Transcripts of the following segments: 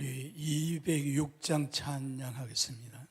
우리 206장 찬양하겠습니다.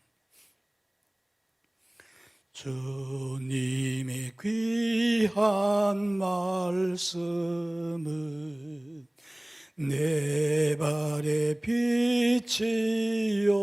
주님의 귀한 말씀은 내 발의 빛이요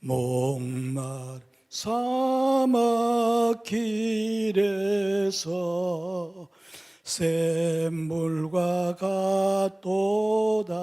목말 사막 길에서 샘물과 같도다.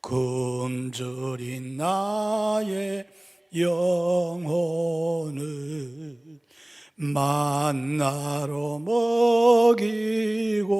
굶주린 나의 영혼을 만나로 먹이고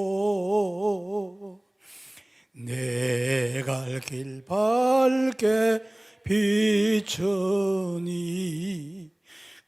내 갈 길 밝게 비추니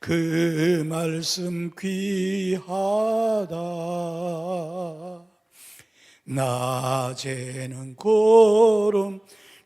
그 말씀 귀하다. 낮에는 구름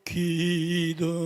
기둥과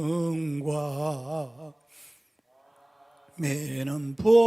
매는 볼기도.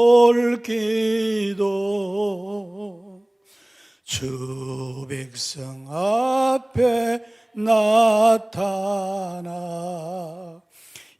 주 백성 앞에 나타나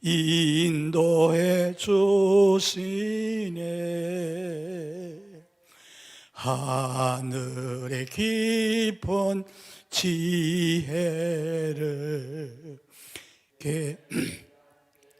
인도해 주시네. 하늘의 깊은 지혜를 게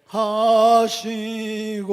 하시고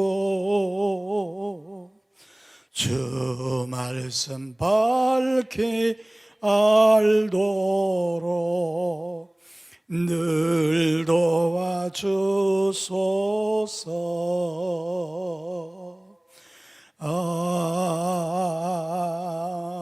주 말씀 밝히 알도록 늘 도와주소서.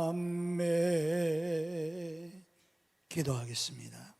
아멘. 기도하겠습니다.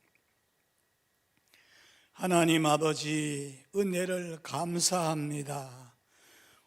하나님 아버지 은혜를 감사합니다.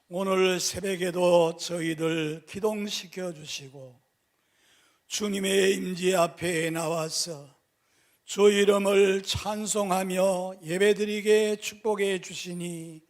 오늘 새벽에도 저희들 기동시켜 주시고 주님의 임재 앞에 나와서 주 이름을 찬송하며 예배드리게 축복해 주시니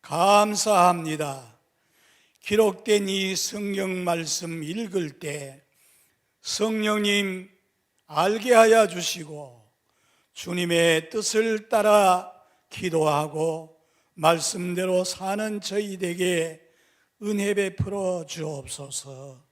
감사합니다. 기록된 이 성경 말씀 읽을 때 성령님 알게 하여 주시고 주님의 뜻을 따라 기도하고 말씀대로 사는 저희에게 은혜 베풀어 주옵소서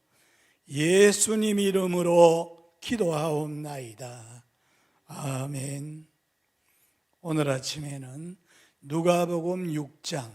예수님 이름으로 기도하옵나이다. 아멘. 오늘 아침에는 누가복음 6장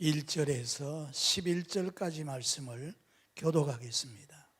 1절에서 11절까지 말씀을 교독하겠습니다.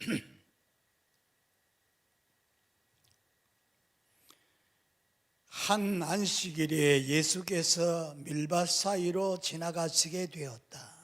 한 안식일에 예수께서 밀밭 사이로 지나가시게 되었다.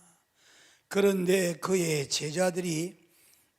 그런데 그의 제자들이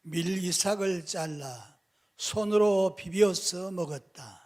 밀이삭을 잘라 손으로 비벼서 먹었다.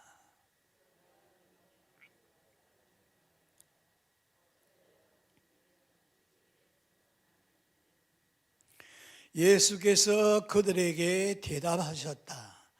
예수께서 그들에게 대답하셨다.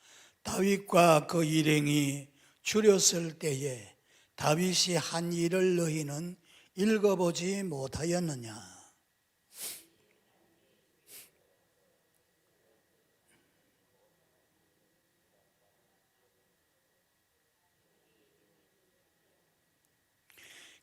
다윗과 그 일행이 줄였을 때에 다윗이 한 일을 너희는 읽어보지 못하였느냐?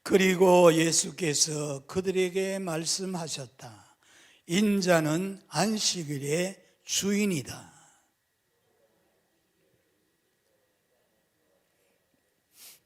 그리고 예수께서 그들에게 말씀하셨다. 인자는 안식일의 주인이다.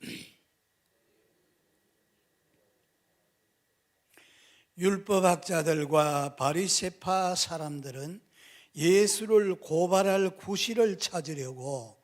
율법학자들과 바리세파 사람들은 예수를 고발할 구실을 찾으려고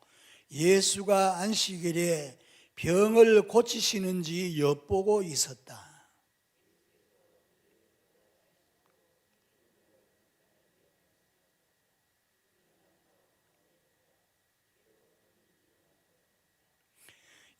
예수가 안식일에 병을 고치시는지 엿보고 있었다.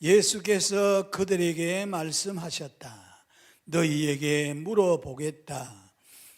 예수께서 그들에게 말씀하셨다. 너희에게 물어보겠다.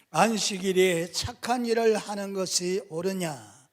안식일에 착한 일을 하는 것이 옳으냐?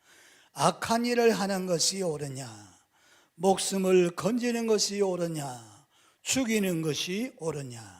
악한 일을 하는 것이 옳으냐? 목숨을 건지는 것이 옳으냐 죽이는 것이 옳으냐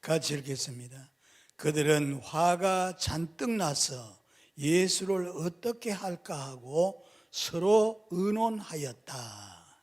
같이 읽겠습니다. 그들은 화가 잔뜩 나서 예수를 어떻게 할까 하고 서로 의논하였다.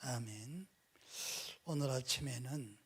아멘. 오늘 아침에는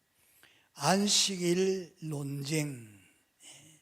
안식일 논쟁 예,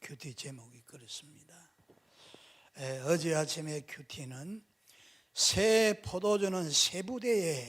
큐티 제목이 그렇습니다. 예, 어제 아침에 큐티는 새 포도주는 새 부대에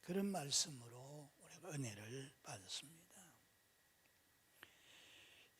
그런 말씀으로 우리가 은혜를 받았습니다.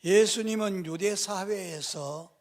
예수님은 유대 사회에서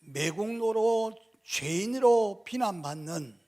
매국노로 죄인으로 비난받는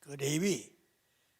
그 레위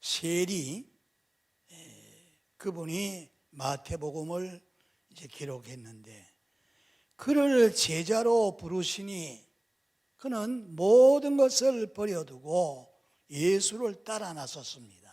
세리 에, 그분이 마태복음을 이제 기록했는데 그를 제자로 부르시니 그는 모든 것을 버려두고 예수를 따라 나섰습니다.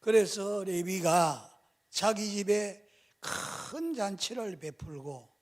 그래서 레위가 자기 집에 큰 잔치를 베풀고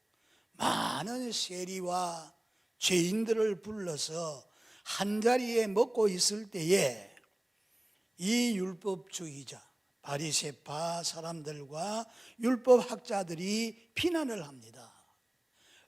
많은 세리와 죄인들을 불러서 한 자리에 먹고 있을 때에 이 율법주의자 바리새파 사람들과 율법 학자들이 비난을 합니다.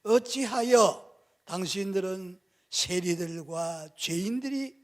어찌하여 당신들은 세리들과 죄인들이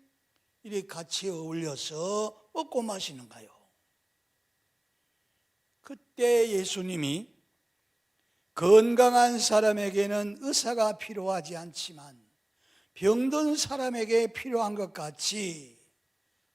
이렇게 같이 어울려서 먹고 마시는가요? 그때 예수님이 건강한 사람에게는 의사가 필요하지 않지만 병든 사람에게 필요한 것 같이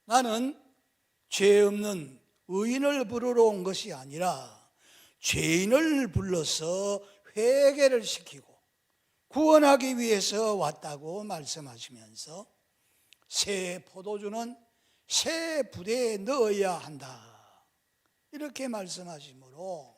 나는 죄 없는 의인을 부르러 온 것이 아니라 죄인을 불러서 회개를 시키고 구원하기 위해서 왔다고 말씀하시면서 새 포도주는 새 부대에 넣어야 한다. 이렇게 말씀하시므로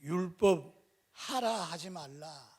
율법 하라 하지 말라.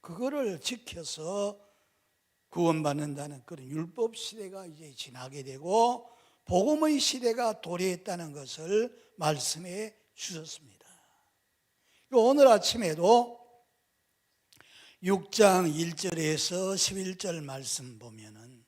그거를 지켜서 구원받는다는 그런 율법 시대가 이제 지나게 되고 복음의 시대가 도래했다는 것을 말씀해 주셨습니다. 오늘 아침에도 6장 1절에서 11절 말씀 보면은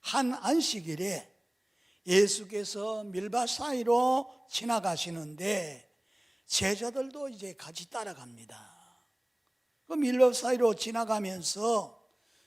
한 안식일에 예수께서 밀밭 사이로 지나가시는데 제자들도 이제 같이 따라갑니다. 그 밀밭 사이로 지나가면서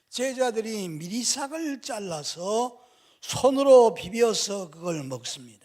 제자들이 미리삭을 잘라서 손으로 비벼서 그걸 먹습니다.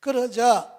그러자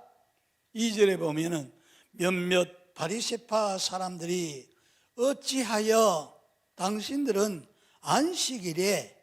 2절에 보면은 몇몇 바리새파 사람들이 어찌하여 당신들은 안식일에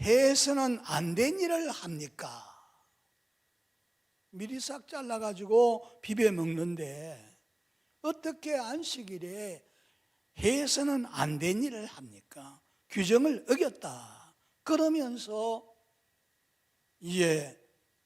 해서는 안 된 일을 합니까? 미리 싹 잘라가지고 비벼 먹는데 어떻게 안식일에 해서는 안 된 일을 합니까? 규정을 어겼다. 그러면서 이제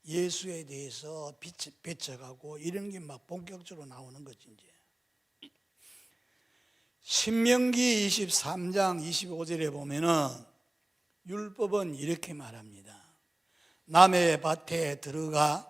예수에 대해서 배쳐가고 이런 게 막 본격적으로 나오는 거지 이제. 신명기 23장 25절에 보면은 율법은 이렇게 말합니다. 남의 밭에 들어가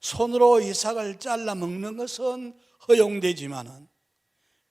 손으로 이삭을 잘라 먹는 것은 허용되지만은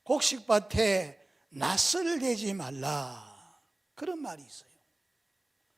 곡식밭에 낯을 대지 말라. 그런 말이 있어요.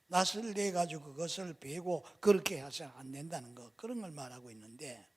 낯을 대 가지고 그것을 베고 그렇게 해서 안 된다는 거 그런 걸 말하고 있는데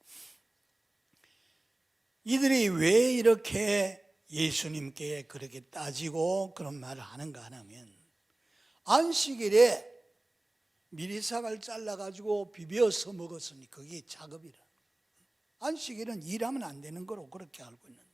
이들이 왜 이렇게 예수님께 그렇게 따지고 그런 말을 하는가 하면 안식일에 미리삭을 잘라 가지고 비벼서 먹었으니 그게 작업이라. 안식일은 일하면 안 되는 거로 그렇게 알고 있는데.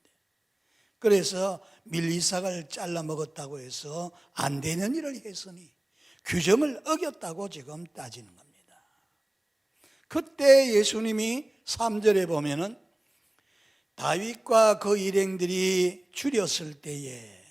그래서 밀리삭을 잘라 먹었다고 해서 안 되는 일을 했으니 규정을 어겼다고 지금 따지는 겁니다. 그때 예수님이 3절에 보면은 다윗과 그 일행들이 줄였을 때에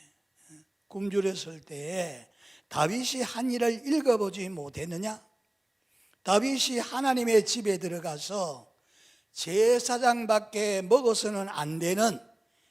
굶주렸을 때에 다윗이 한 일을 읽어보지 못했느냐? 다윗이 하나님의 집에 들어가서 제사장 밖에 먹어서는 안 되는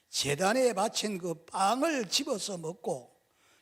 재단에 바친 그 빵을 집어서 먹고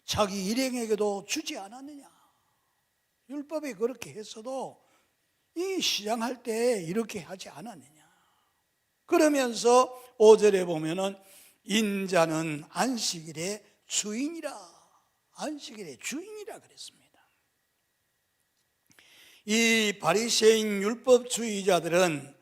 자기 일행에게도 주지 않았느냐? 율법이 그렇게 했어도 이 시장할 때 이렇게 하지 않았느냐? 그러면서 5절에 보면은 인자는 안식일의 주인이라 안식일의 주인이라 그랬습니다. 이 바리새인 율법주의자들은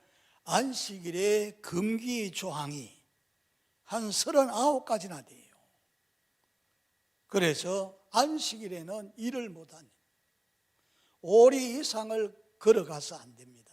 안식일에 금기 조항이 한 39가지나 돼요. 그래서 안식일에는 일을 못하는 오리 이상을 걸어가서 안 됩니다.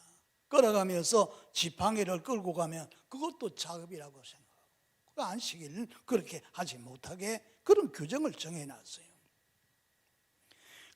걸어가면서 지팡이를 끌고 가면 그것도 작업이라고 생각하고 그 안식일을 그렇게 하지 못하게 그런 규정을 정해놨어요.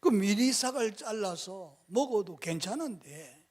그 미리삭을 잘라서 먹어도 괜찮은데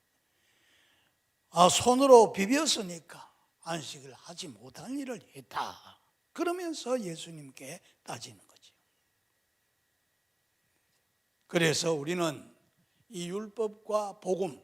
아 손으로 비볐으니까 안식을 하지 못할 일을 했다. 그러면서 예수님께 따지는 거죠. 그래서 우리는 이 율법과 복음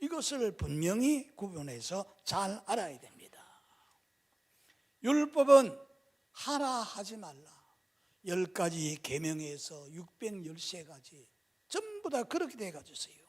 이것을 분명히 구분해서 잘 알아야 됩니다. 율법은 하라 하지 말라. 열 가지 계명에서 613가지 전부 다 그렇게 돼 가지고요.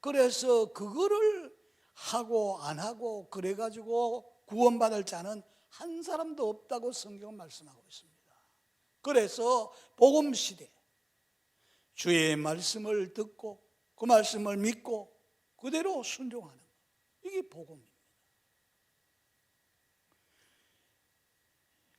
그래서 그거를 하고 안 하고 그래 가지고 구원받을 자는 한 사람도 없다고 성경은 말씀하고 있습니다. 그래서 복음 시대 주의 말씀을 듣고 그 말씀을 믿고 그대로 순종하는 것. 이게 복음입니다.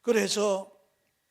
그래서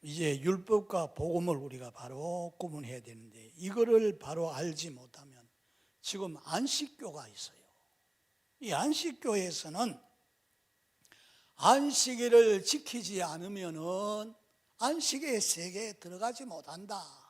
이제 율법과 복음을 우리가 바로 구분해야 되는데 이거를 바로 알지 못하면 지금 안식교가 있어요. 이 안식교에서는 안식일을 지키지 않으면은 안식의 세계에 들어가지 못한다.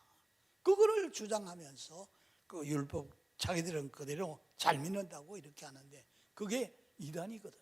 그거를 주장하면서 그 율법 자기들은 그대로 잘 믿는다고 이렇게 하는데 그게 이단이거든.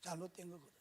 잘못된 거거든.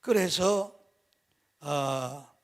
그래서 아,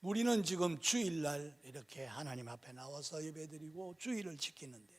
우리는 지금 주일날 이렇게 하나님 앞에 나와서 예배드리고 주일을 지키는데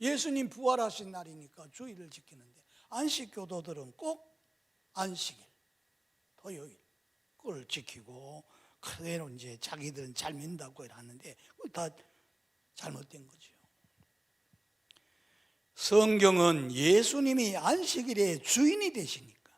예수님 부활하신 날이니까 주일을 지키는데 안식 교도들은 꼭 안식일, 토요일 그걸 지키고 그대로 이제 자기들은 잘 믿는다고 그거 다 잘못된 거죠. 성경은 예수님이 안식일의 주인이 되시니까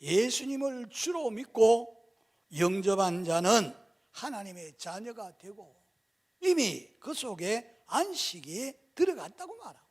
예수님을 주로 믿고 영접한 자는 하나님의 자녀가 되고 이미 그 속에 안식이 들어갔다고 말하고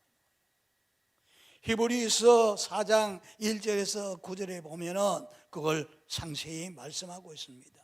히브리서 4장 1절에서 9절에 보면은 그걸 상세히 말씀하고 있습니다.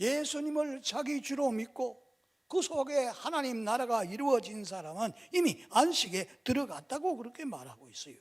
예수님을 자기 주로 믿고 그 속에 하나님 나라가 이루어진 사람은 이미 안식에 들어갔다고 그렇게 말하고 있어요.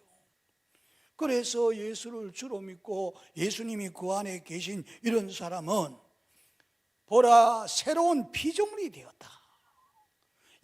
그래서 예수를 주로 믿고 예수님이 그 안에 계신 이런 사람은 보라 새로운 피조물이 되었다.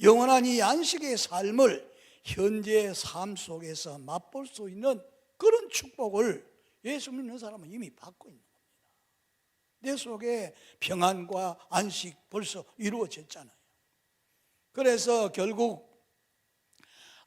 영원한 이 안식의 삶을 현재 삶 속에서 맛볼 수 있는 그런 축복을 예수 믿는 사람은 이미 받고 있는. 내 속에 평안과 안식 벌써 이루어졌잖아요. 그래서 결국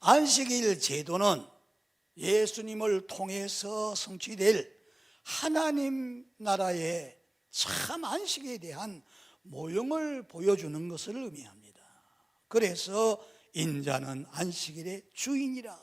안식일 제도는 예수님을 통해서 성취될 하나님 나라의 참 안식에 대한 모형을 보여주는 것을 의미합니다. 그래서 인자는 안식일의 주인이라.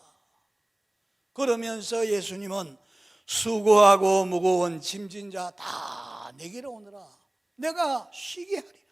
그러면서 예수님은 수고하고 무거운 짐진 자다 내게로 오너라. 내가 쉬게 하리라.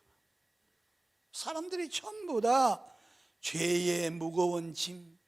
사람들이 전부 다 죄의 무거운 짐,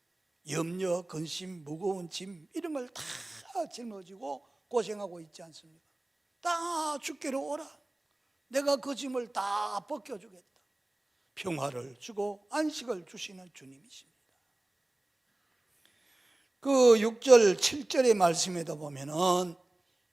염려, 근심, 무거운 짐 이런 걸 다 짊어지고 고생하고 있지 않습니까? 다 죽게로 오라. 내가 그 짐을 다 벗겨주겠다. 평화를 주고 안식을 주시는 주님이십니다. 그 6절, 7절의 말씀에도 보면은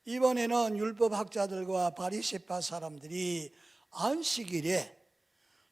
이번에는 율법학자들과 바리새파 사람들이 안식일에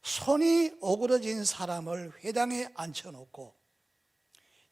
손이 오그러진 사람을 회당에 앉혀놓고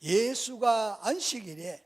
예수가 안식일에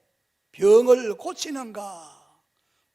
병을 고치는가?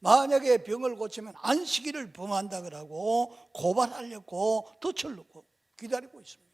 만약에 병을 고치면 안식일을 범한다 그러고 고발하려고 덫을 놓고 기다리고 있습니다.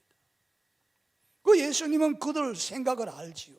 그 예수님은 그들 생각을 알지요.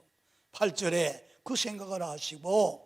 8절에 그 생각을 하시고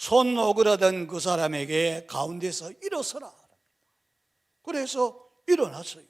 손 오그라든 그 사람에게 가운데서 일어서라. 그래서 일어났어요.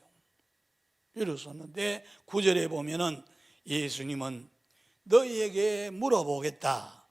일어섰는데 9절에 보면은 예수님은 너희에게 물어보겠다.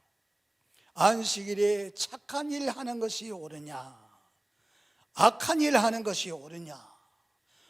안식일에 착한 일 하는 것이 옳으냐? 악한 일 하는 것이 옳으냐?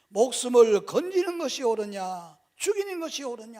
목숨을 건지는 것이 옳으냐? 죽이는 것이 옳으냐?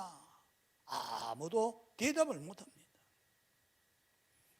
아, 아무도 대답을 못합니다.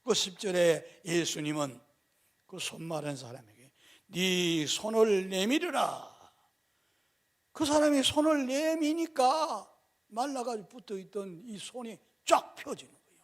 그 10절에 예수님은 그 손 마른 사람에게 네 손을 내밀으라. 그 사람이 손을 내미니까 말라가지고 붙어 있던 이 손이 쫙 펴지는 거예요.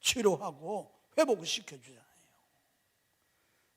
치료하고 회복을 시켜주잖아요.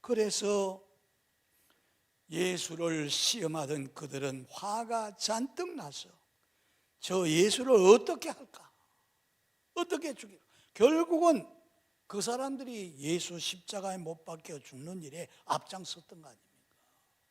그래서 예수를 시험하던 그들은 화가 잔뜩 나서 저 예수를 어떻게 할까? 어떻게 죽일까? 결국은 그 사람들이 예수 십자가에 못 박혀 죽는 일에 앞장섰던 거 아닙니까?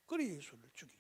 그래 예수를 죽이죠.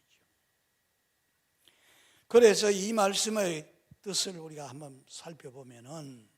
그래서 이 말씀의 뜻을 우리가 한번 살펴보면은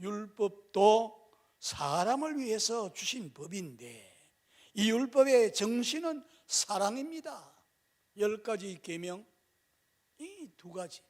율법도 사람을 위해서 주신 법인데 이 율법의 정신은 사랑입니다. 열 가지 계명 이 두 가지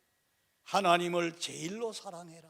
하나님을 제일로 사랑해라.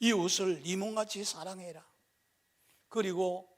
이웃을 네 몸같이 사랑해라. 그리고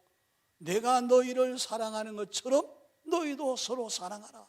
내가 너희를 사랑하는 것처럼 너희도 서로 사랑하라.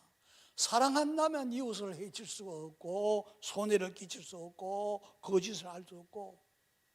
사랑한다면 이웃을 해칠 수가 없고 손해를 끼칠 수 없고 거짓을 할 수 없고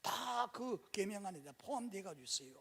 다 그 계명 안에 포함되어 가지고 있어요.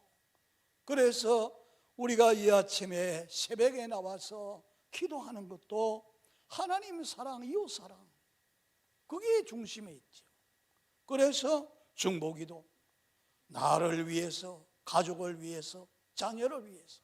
그래서 우리가 이 아침에 새벽에 나와서 기도하는 것도 하나님 사랑, 이웃 사랑 그게 중심에 있죠. 그래서 중보기도 나를 위해서, 가족을 위해서, 자녀를 위해서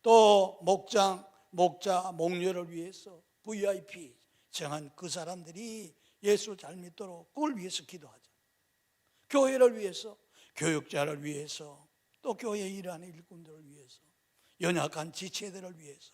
또 목장, 목자, 목녀를 위해서 VIP 정한 그 사람들이 예수를 잘 믿도록 그걸 위해서 기도하자. 교회를 위해서, 교육자를 위해서, 또 교회 일하는 일꾼들을 위해서, 연약한 지체들을 위해서,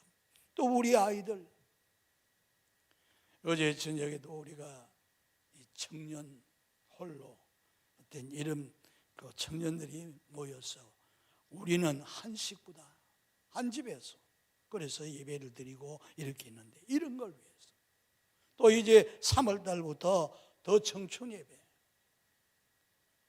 또 우리 아이들. 어제 저녁에도 우리가 이 청년 홀로 어떤 이름 그 청년들이 모여서 우리는 한 식구다. 한 집에서. 그래서 예배를 드리고 이렇게 있는데 이런 걸 위해서. 또 이제 3월 달부터 더 청춘 예배.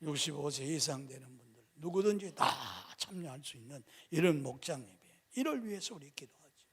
65세 이상 되는 분들 누구든지 다 참여할 수 있는 이런 목장 예배. 이를 위해서 우리 기도하죠.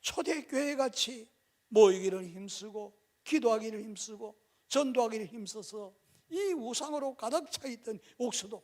초대교회 같이 모이기를 힘쓰고 기도하기를 힘쓰고 전도하기를 힘써서 이 우상으로 가득 차 있던 옥수도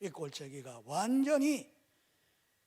이 골짜기가 완전히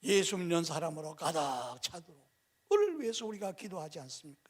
예수 믿는 사람으로 가득 차도록 그를 위해서 우리가 기도하지 않습니까?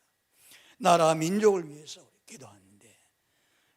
나라 민족을 위해서 기도하는데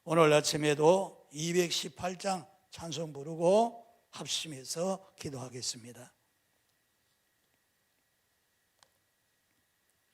오늘 아침에도 218장 찬송 부르고 합심해서 기도하겠습니다.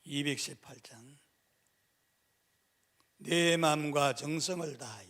218장 내 마음과 정성을 다하여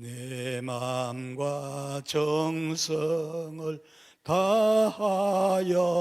내 마음과 정성을 다하여서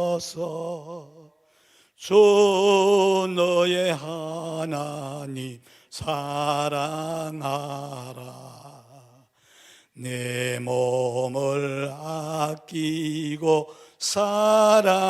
주 너의 하나님 사랑하라. 내 몸을 아끼고 사랑하듯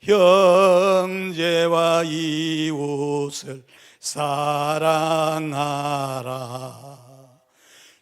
형제와 이웃을 사랑하라.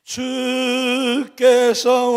주께서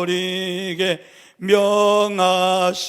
우리에게 명하시니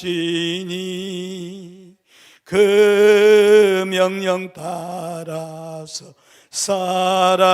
그 명령 따라서 살아가리.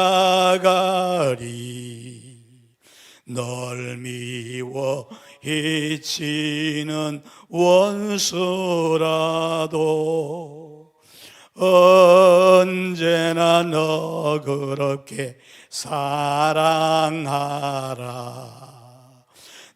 널 미워 해치는 원수라도 언제나 너 그렇게 사랑하라.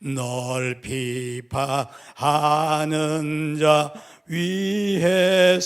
널 비판하는 자 위해서도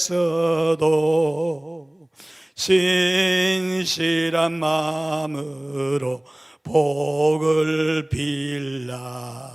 진실한 마음으로 복을 빌라.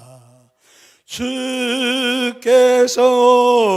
주께서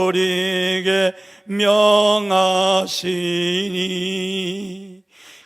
우리에게 명하시니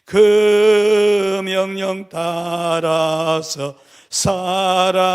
그 명령 따라서 살아가리.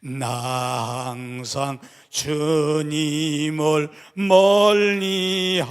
나 항상 주님을 멀리하고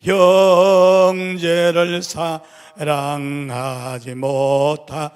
형제를 사랑하지 못하였다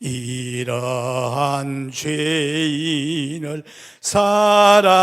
이러한 죄인을 사랑하사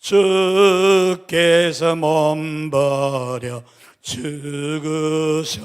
주께서 몸버려 죽으셨다.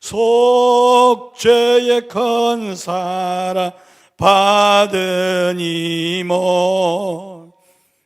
속죄의 큰 사랑 받으니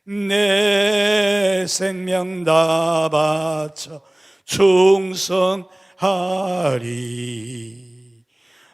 뭐내 생명 다 바쳐 충성 하리.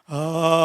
아멘.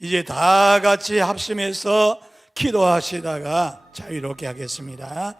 이제 다 같이 합심해서 기도하시다가 자유롭게 하겠습니다.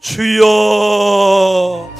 주여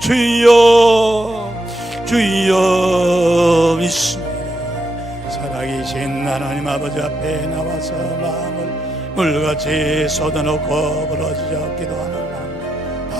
주여 주여 믿습니다. 살아계신 하나님 아버지 앞에 나와서 마음을 물같이 쏟아놓고 부러지자 기도하는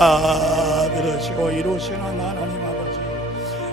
다 들으시고 이루시는 하나님 아버지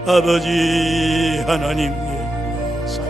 아버지 하나님의 사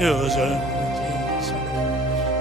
여전히 사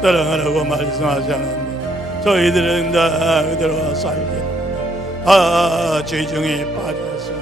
따라가라고 말씀하지 않았는데 저희들은 다 그대로 살겠다. 다 죄중에 빠져서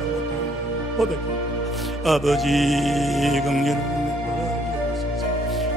보다 아버지 긍휼을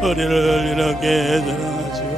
우리를 이렇게 주시고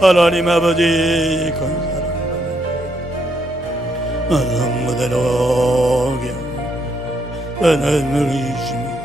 하나님 아버지 받은 무대로 하나님을 주십니다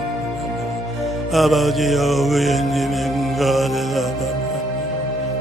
아버지여 의원님의 가대하다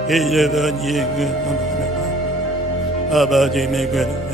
이제는 이근 아버지 메가라